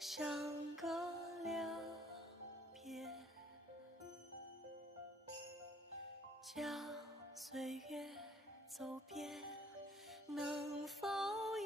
相隔两边，将岁月走遍，能否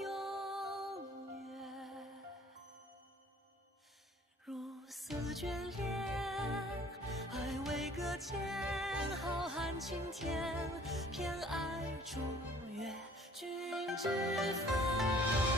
永远如丝眷恋？还未搁浅浩瀚青天，偏爱逐月君之风。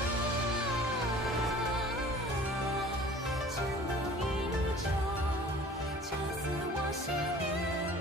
心念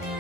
念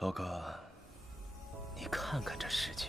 罗哥，你看看这世界，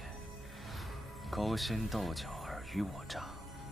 勾心斗角，尔虞我诈，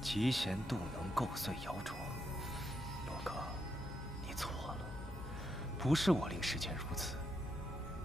嫉贤妒能，构碎谣琢。罗哥，你错了，不是我令世间如此，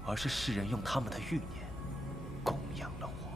而是世人用他们的欲念供养了我。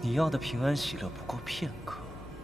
你要的平安喜乐不过片刻，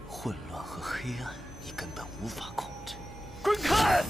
混乱和黑暗，你根本无法控制。滚开！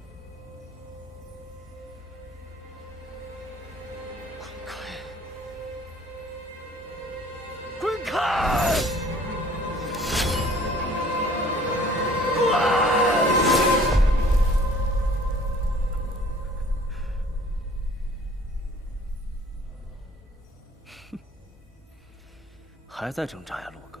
在挣扎呀，洛哥？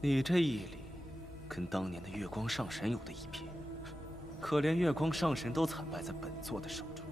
你这毅力，跟当年的月光上神有的一拼。可怜月光上神都惨败在本座的手中，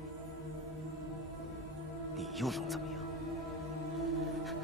你又能怎么样？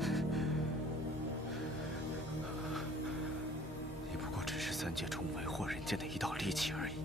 你不过只是三界中为祸人间的一道利器而已，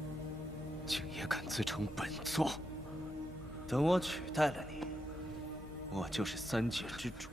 竟也敢自称本座？等我取代了你，我就是三界之主，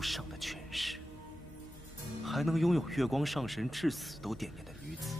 无上的权势，还能拥有月光上神至死都惦念的女子。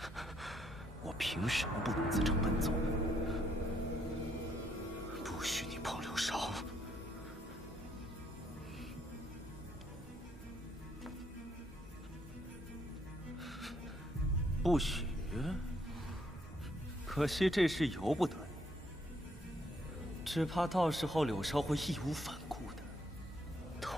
我凭什么不能自称本座？不许你碰柳梢！不许！可惜这事由不得你，只怕到时候柳梢会义无反顾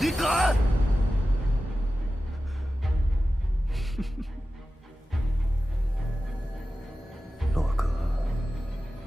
你敢！洛哥，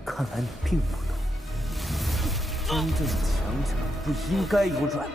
看来你并不懂，真正的强者不应该有软肋。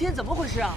天怎么回事啊？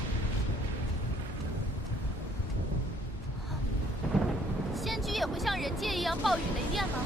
仙居也会像人界一样暴雨雷电吗？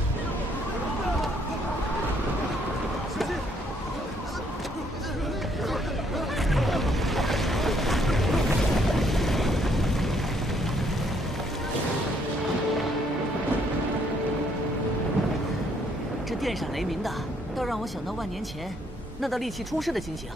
这电闪雷鸣的，倒让我想到万年前那道利器出世的情形。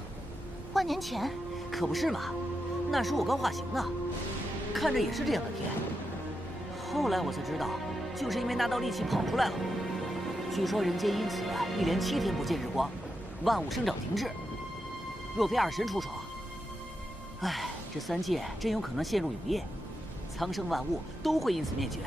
万年前，可不是嘛，那时我刚化形呢，看着也是这样的天。后来我才知道，就是因为那道利器跑出来了。据说人间因此一连七天不见日光，万物生长停滞。若非二神出手，唉，这三界真有可能陷入永夜，苍生万物都会因此灭绝。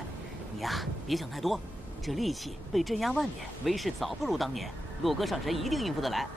你呀、别想太多，这戾气被镇压万年，威势早不如当年。洛哥上神一定应付得来。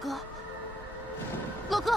哥，洛哥，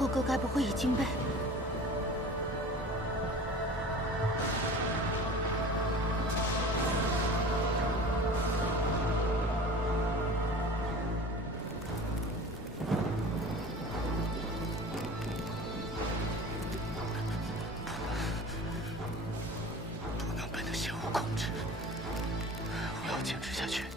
洛哥该不会已经被……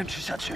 坚持下去。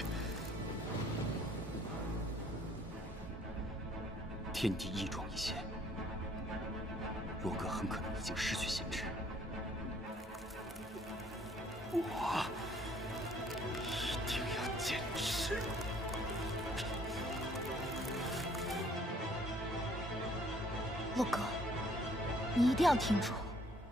天地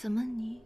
怎么你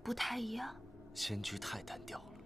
不太一样？仙居太单调了，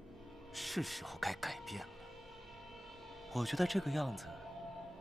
是时候该改变了。我觉得这个样子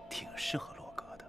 挺适合洛哥的。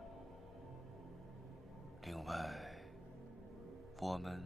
另外，我们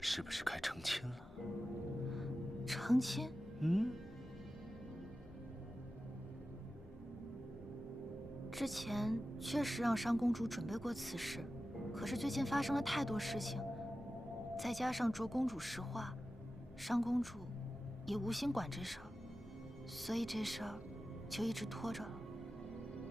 是不是该成亲了？成亲？嗯。之前确实让商公主准备过此事，可是最近发生了太多事情。再加上卓公主石化，商公主也无心管这事儿，所以这事儿就一直拖着了。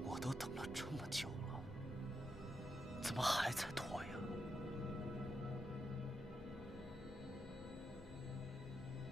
我都等了这么久了，怎么还在拖呀？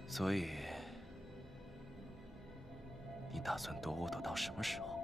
所以，你打算躲我躲到什么时候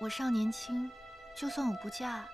我尚年轻，就算我不嫁，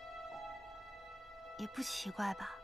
也不奇怪吧？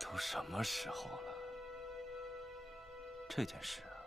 都什么时候了？这件事啊，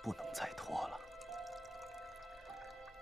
不能再拖了。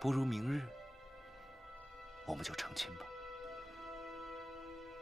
不如明日，我们就成亲吧。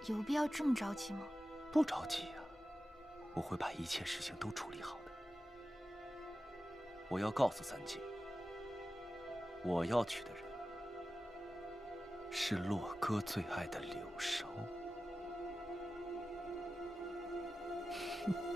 有必要这么着急吗？不着急呀，我会把一切事情都处理好的。我要告诉三姐，我要娶的人。是洛哥最爱的柳梢。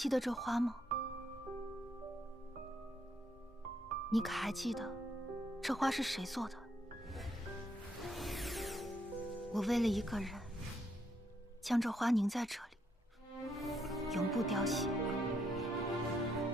记得这花吗？你可还记得这花是谁做的？我为了一个人，将这花凝在这里，永不凋谢。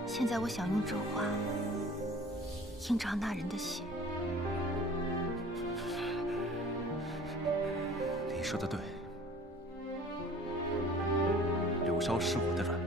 现在我想用这花印上那人的血。你说的对，柳梢是我的软肋。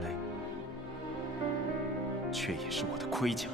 却也是我的盔甲。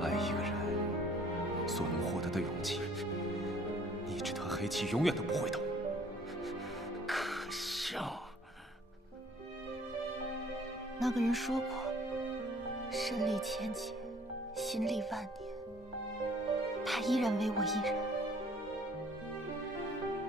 爱一个人所能获得的勇气，你这团黑气永远都不会懂。可笑！那个人说过：“身历千劫，心历万年。”他依然唯我一人。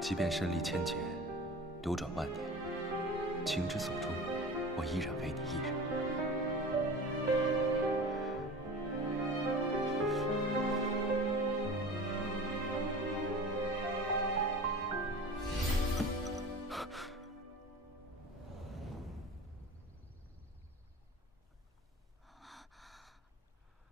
即便身历千劫，流转万年，情之所钟，我依然唯你一人。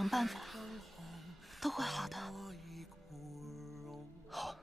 想办法，都会好的。好，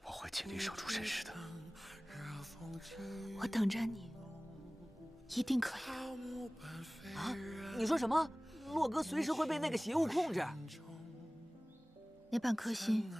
我会尽力守住身世的。我等着你，一定可以的。啊？你说什么？洛哥随时会被那个邪物控制？那半颗心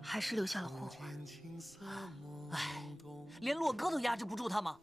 还是留下了祸患。唉，连洛哥都压制不住他吗？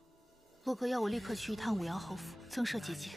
洛哥要我立刻去一趟五阳侯府增设结界。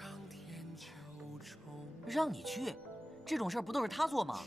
让你去，这种事儿不都是他做吗？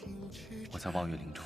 我在望月林中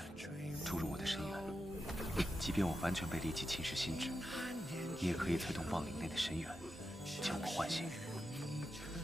注入我的深渊，即便我完全被戾气侵蚀心智，你也可以催动望灵内的深渊，将我唤醒，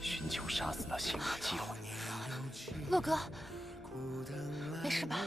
寻求杀死那邪物的机会。洛哥，没事吧？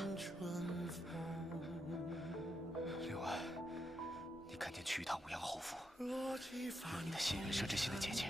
刘安，你赶紧去一趟五阳侯府，用你的心源设置新的结界，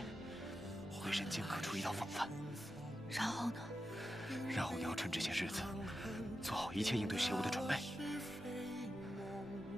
为人间隔出一道防范。然后呢？然后你要趁这些日子，做好一切应对邪物的准备。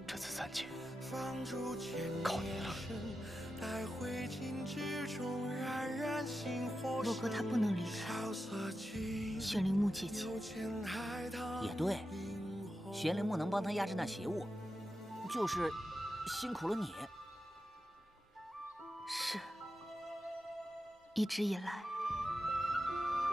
这次三界，靠你了。洛哥他不能离开玄灵木姐姐。也对，玄灵木能帮他压制那邪物，就是辛苦了你。是，一直以来。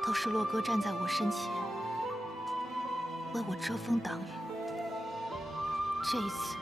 都是洛哥站在我身前，为我遮风挡雨。这一次，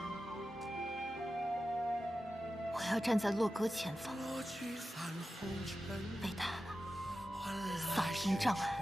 我要站在洛哥前方，为他扫平障碍。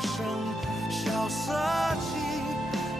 声萧瑟起，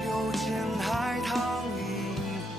又见海棠映红。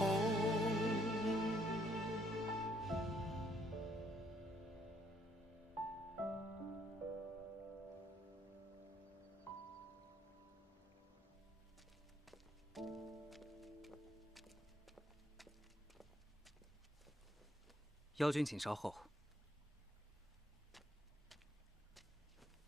妖君，请稍后。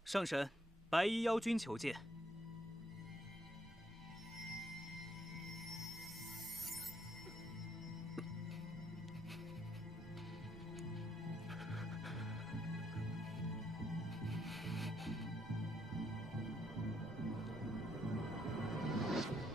上神，白衣妖君求见。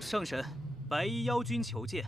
上神，白衣妖君求见。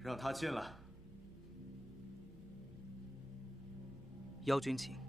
让他进来。妖君，请。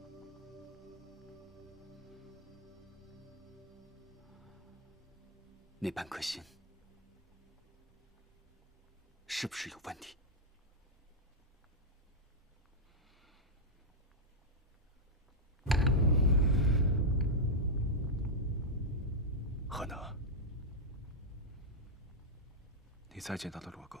你再见到的罗哥，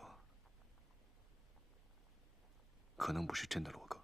可能不是真的罗哥。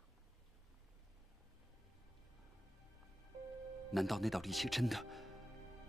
难道那道利器真的？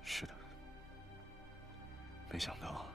是的。没想到，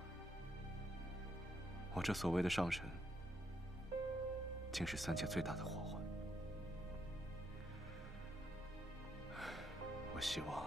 我这所谓的上神，竟是三界最大的祸患。我希望，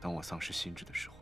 当我丧失心智的时候，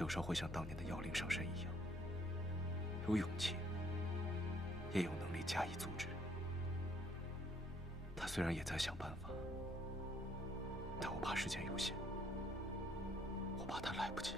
柳少会像当年的妖灵上身一样，有勇气，也有能力加以阻止。他虽然也在想办法，但我怕时间有限。我怕他来不及。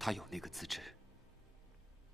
他有那个资质，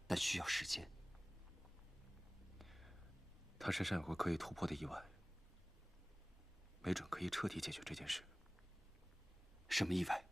但需要时间。他身上有个可以突破的意外，没准可以彻底解决这件事。什么意外？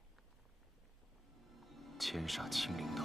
千煞清灵刀。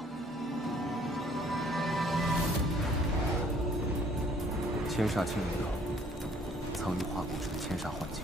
千煞清灵刀，藏于化骨池的千煞幻境，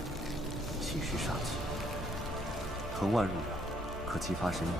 气虚煞气，藤蔓入养，可激发神阳，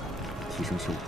提升修为。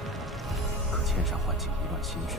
可千煞幻境迷乱心智，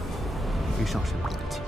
非上神功的技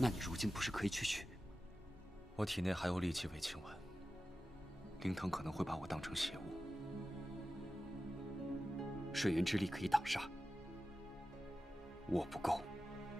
那你如今不是可以去取？我体内还有戾气未清完，灵藤可能会把我当成邪物。水源之力可以挡煞，我不够，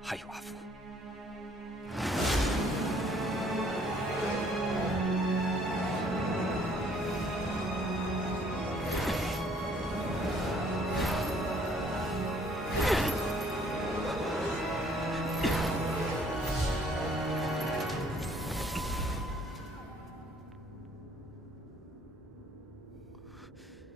还有阿福。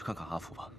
去看看阿福吧，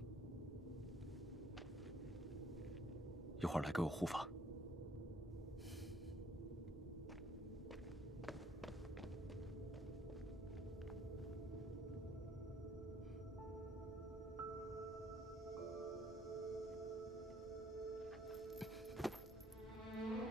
一会儿来给我护法。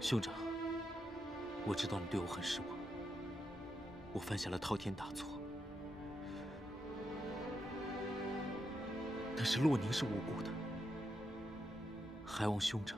兄长，我知道你对我很失望，我犯下了滔天大错。是洛宁是无辜的，还望兄长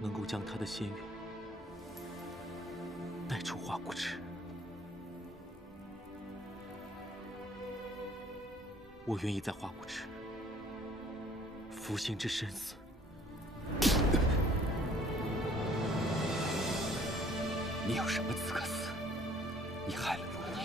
能够将他的仙缘带出花果池。我愿意在花果池服刑至生死。你有什么资格死？你害了洛宁，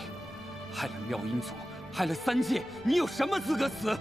害了妙音族，害了三界，你有什么资格死？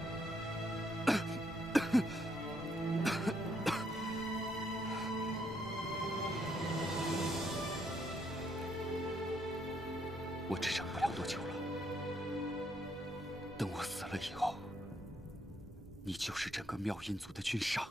民族的君上。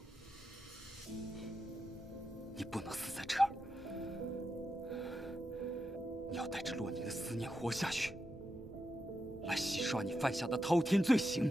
你不能死在这儿，你要带着洛宁的思念活下去，来洗刷你犯下的滔天罪行。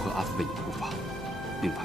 我和阿福为你护法。另外，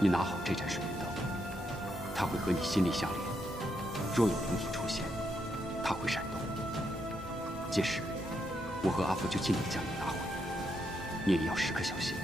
你拿好这盏水源灯，它会和你心力相连。若有灵体出现，它会闪动。届时，我和阿福就尽力将你拿回。你也要时刻小心。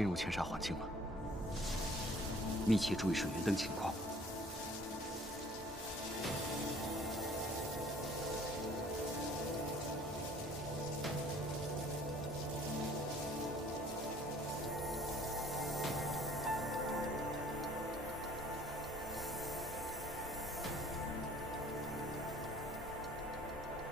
进入千沙环境了，密切注意水源灯情况。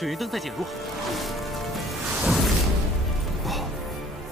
水云灯在减弱。不好，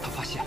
他发现。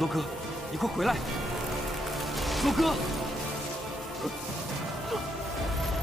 罗哥，你快回来！罗哥，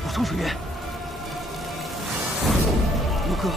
补充水源。罗哥，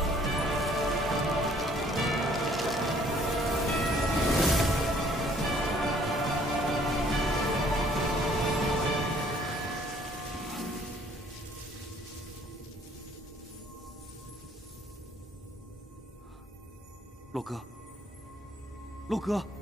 哥。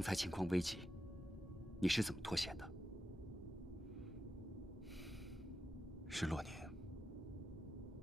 刚才情况危急，你是怎么脱险的？是洛宁。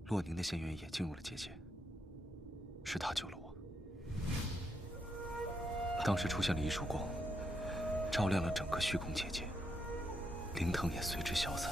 洛宁的仙缘也进入了结界，是他救了我。当时出现了一束光，照亮了整个虚空结界，灵藤也随之消散。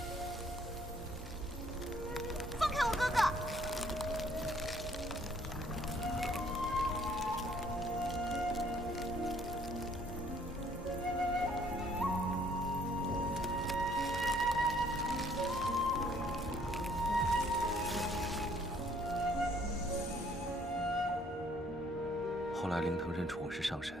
来灵腾认出我是上神，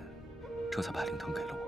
这才把灵腾给了我。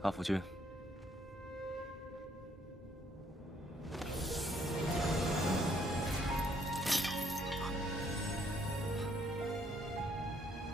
阿福君，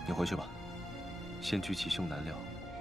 你回去吧，先举起胸难料，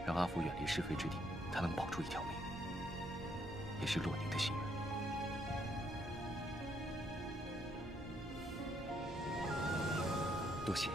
让阿福远离是非之地，他能保住一条命，也是洛宁的心愿。多谢，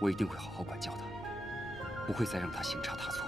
我一定会好好管教他，不会再让他行差踏错。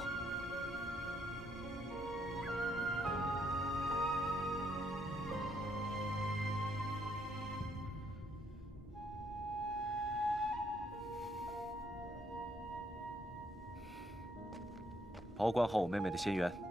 保管好我妹妹的仙缘。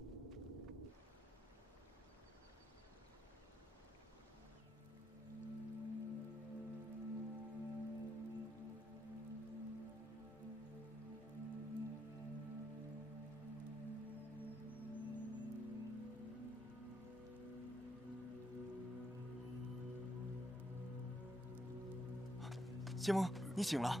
仙翁，你醒了。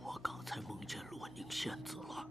我刚才梦见罗宁仙子了。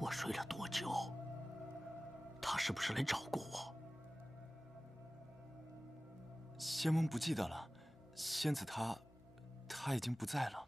我睡了多久？他是不是来找过我？仙翁不记得了，仙子她，她已经不在了。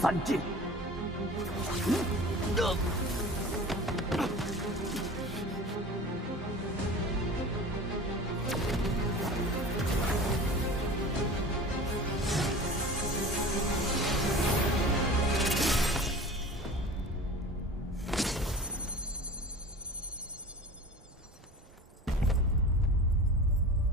三剑。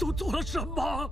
都做了什么？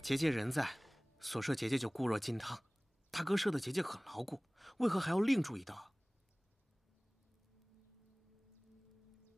结界人在，所设结界就固若金汤。大哥设的结界很牢固，为何还要另铸一道？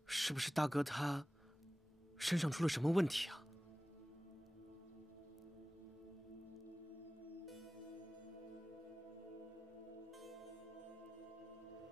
是不是大哥他身上出了什么问题啊？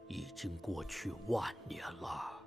已经过去万年了，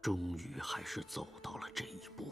终于还是走到了这一步。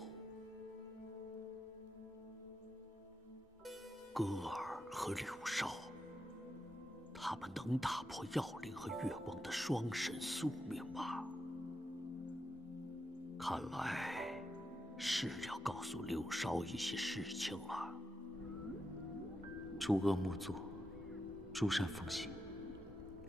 歌儿和柳少，他们能打破药灵和月光的双神宿命吗？看来是要告诉柳少一些事情了。诸恶莫作，诸善奉行。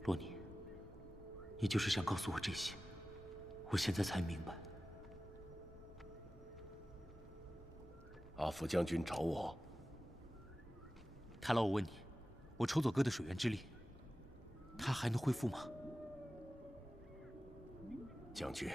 洛尼，你就是想告诉我这些？我现在才明白。阿福将军找我。太老，我问你，我抽走哥的水源之力，他还能恢复吗？将军，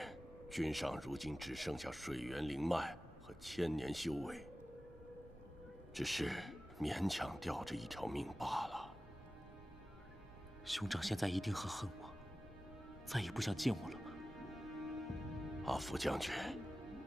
君上如今只剩下水源灵脉和千年修为，只是勉强吊着一条命罢了。兄长现在一定很恨我，再也不想见我了吧？阿福将军，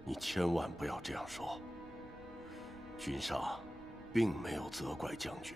你千万不要这样说。君上并没有责怪将军，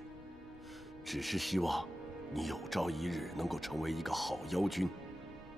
只是希望你有朝一日能够成为一个好妖君，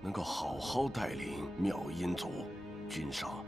能够好好带领妙音族，君上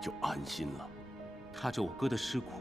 就安心了。踏着我哥的尸骨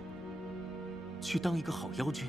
去当一个好妖君，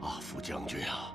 阿福将军啊！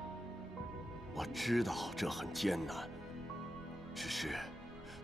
我知道这很艰难，只是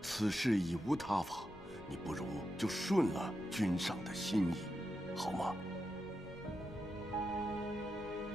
此事已无他法，你不如就顺了君上的心意，好吗？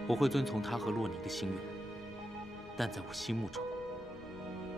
我会遵从他和洛宁的心愿，但在我心目中，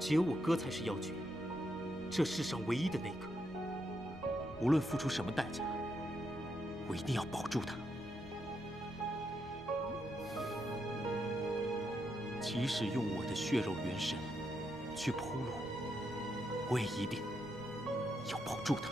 只有我哥才是妖君，这世上唯一的那个。无论付出什么代价，我一定要保住他。即使用我的血肉元神去铺路，我也一定要保住他。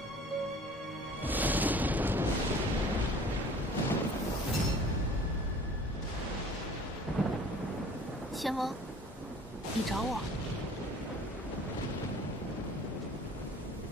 仙翁，你找我？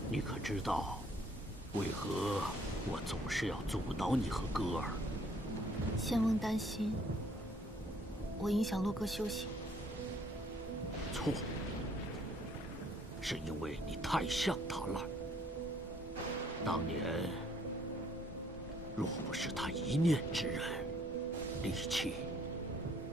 你可知道，为何我总是要阻挠你和歌儿？仙翁担心我影响洛哥修行。错，是因为你太像他了。当年若不是他一念之仁，戾气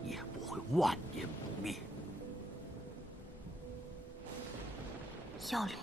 也不会万年不灭。药灵，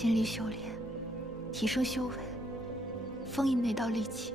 尽力修炼，提升修为，封印那道戾气。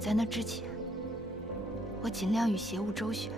在那之前，我尽量与邪物周旋，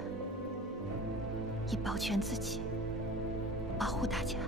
以保全自己，保护大家。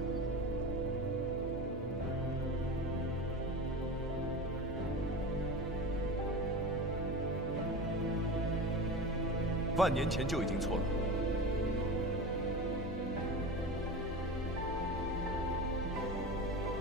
万年前就已经错了。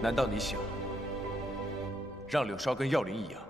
难道你想让柳梢跟药灵一样？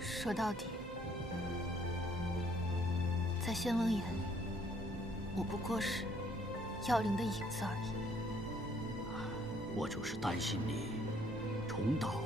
说到底，在仙翁眼里，我不过是药灵的影子而已。我就是担心你重蹈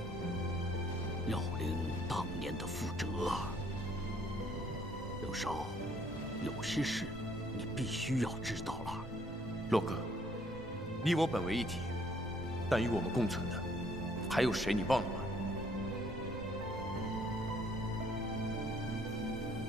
药灵当年的覆辙。柳梢，有些事你必须要知道了。洛哥。你我本为一体，但与我们共存的还有谁？你忘了吗？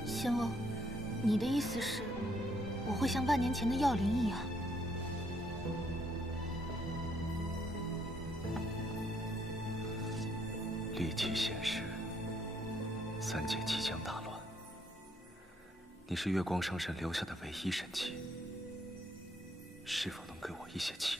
仙翁，你的意思是，我会像万年前的药灵一样？戾气现世，三界即将大乱。你是月光上神留下的唯一神器，是否能给我一些启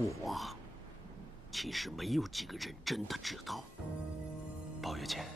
过往，其实没有几个人真的知道。宝月剑，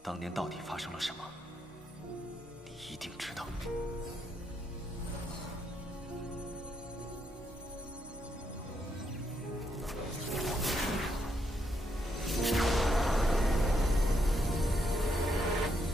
当年到底发生了什么？你一定知道。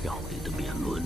药里的冕轮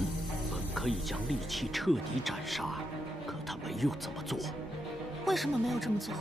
本可以将戾气彻底斩杀，可他没有这么做。为什么没有这么做？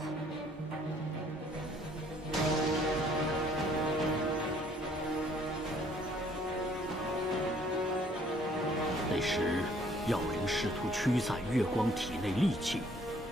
那时，药灵试图驱散月光体内戾气，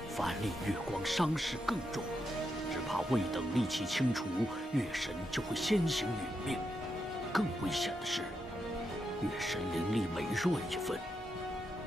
反令月光伤势更重，只怕未等戾气清除，月神就会先行殒命。更危险的是，月神灵力每弱一分，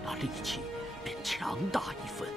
那戾气便强大一分。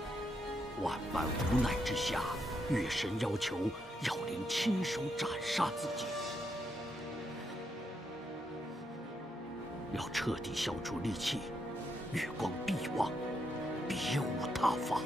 万般无奈之下，月神要求药灵亲手斩杀自己。要彻底消除戾气，月光必亡，别无他法。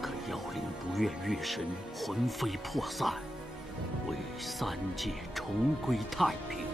可妖灵不愿月神魂飞魄散，为三界重归太平，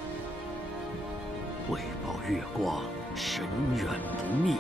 为保月光神远不灭，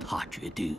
他决定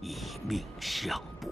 以命相搏。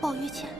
宝玉前，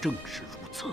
正是如此。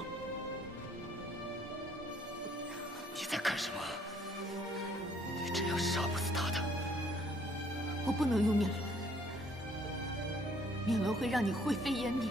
让你灰飞烟灭。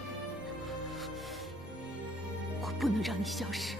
我不能让你消失，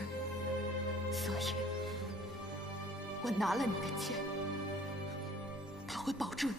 所以，我拿了你的剑，他会保住你。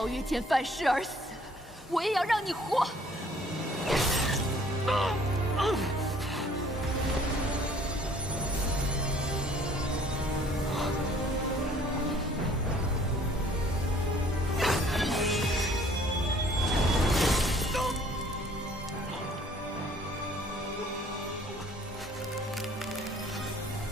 暴月剑反噬而死，我也要让你活。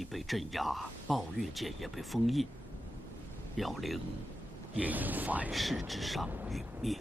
戾气被镇压，暴月剑也被封印，妖灵也因反噬之伤陨灭。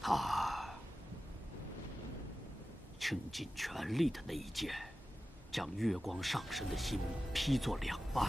他倾尽全力的那一剑，将月光上身的心劈作两半，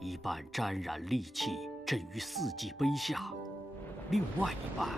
一半沾染戾气，震于四季碑下；另外一半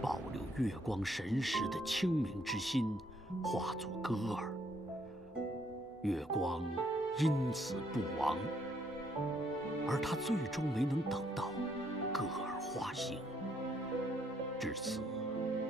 保留月光神识的清明之心，化作歌儿。月光因此不亡，而他最终没能等到歌儿化形。至此，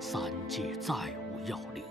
三界再无妖灵。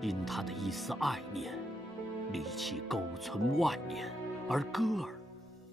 因他的一丝爱念，戾气苟存万年，而歌儿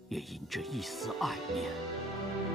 也因这一丝爱念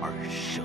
而生。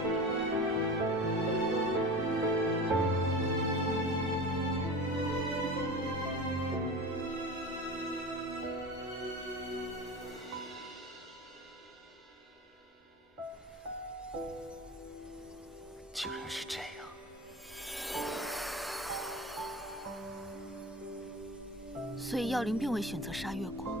所以药灵并未选择杀月光，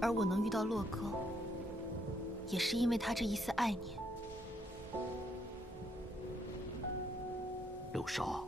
而我能遇到洛哥，也是因为他这一丝爱念。六少，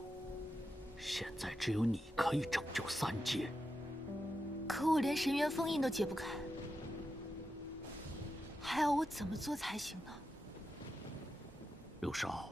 现在只有你可以拯救三界。可我连神元封印都解不开，还要我怎么做才行呢？六少，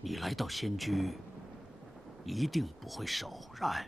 你来到仙居，一定不会是偶然。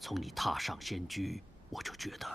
从你踏上仙居，我就觉得，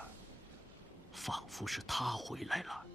仿佛是他回来了。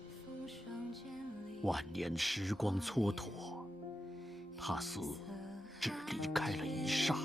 万年时光蹉跎，他似只离开了一霎。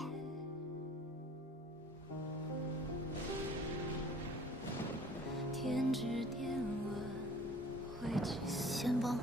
仙翁，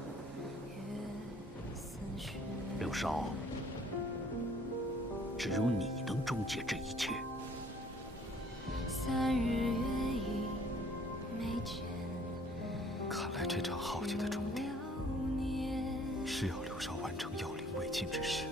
六少，只有你能终结这一切。三日月已没见，看来这场浩劫的终点是要刘少完成药灵未尽之事。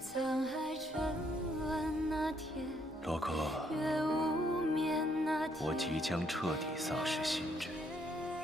沧海沉沦那天，我即将彻底丧失心智。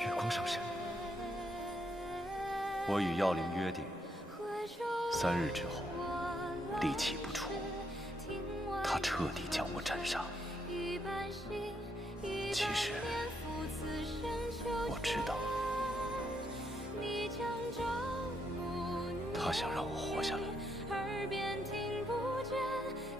月光上神，我与药灵约定，三日之后戾气不除，他彻底将我斩杀。其实我知道，他想让我活下来，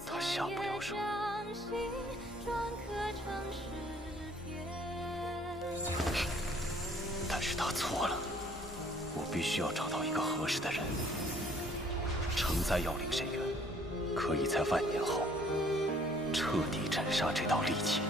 他下不了手。但是他错了，我必须要找到一个合适的人，承载妖灵深渊，可以在万年后彻底斩杀这道戾气。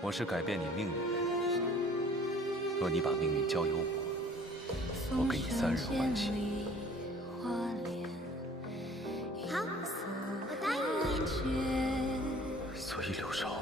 我是改变你命运的人，若你把命运交由我，我给你三日缓期。好，我答应你。所以柳少，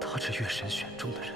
他是月神选中的人。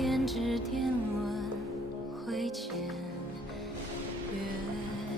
天之巅轮回间，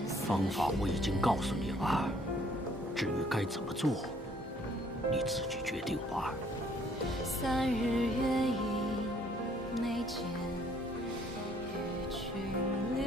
方法我已经告诉你了，至于该怎么做，你自己决定吧。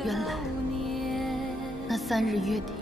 原来那三日月底，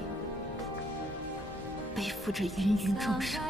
背负着芸芸众生。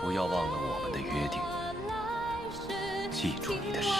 不要忘了我们的约定，记住你的使命。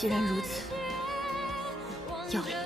既然如此，妖灵，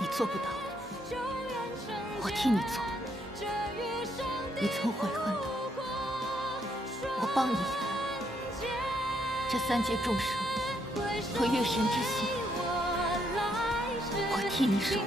你做不到，我替你做。你曾悔恨的，我帮你。这三界众生和月神之心，我替你守。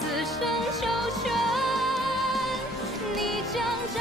此生求全。你将朝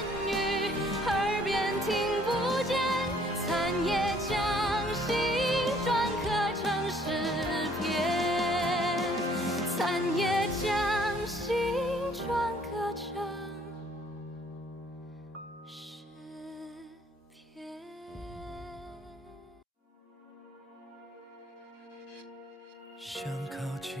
想靠近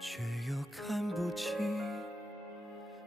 却又看不清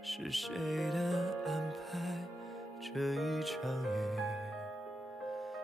是谁的安排这一场雨？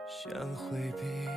想回避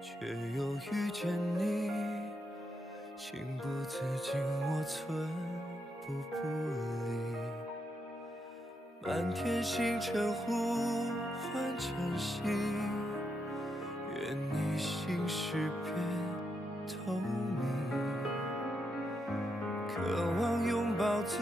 却又遇见你情不自禁我寸步不离。满天星辰呼唤晨曦愿你心事变透明，渴望拥抱足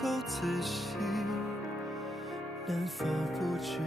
够仔细，能否不知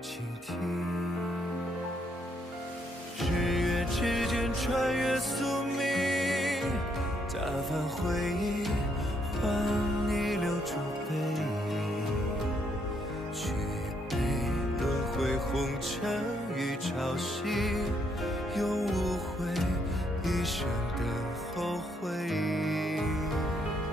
倾听？日月之间穿越宿命，打翻回忆。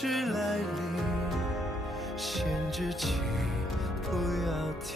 事来临？先知情，不要提，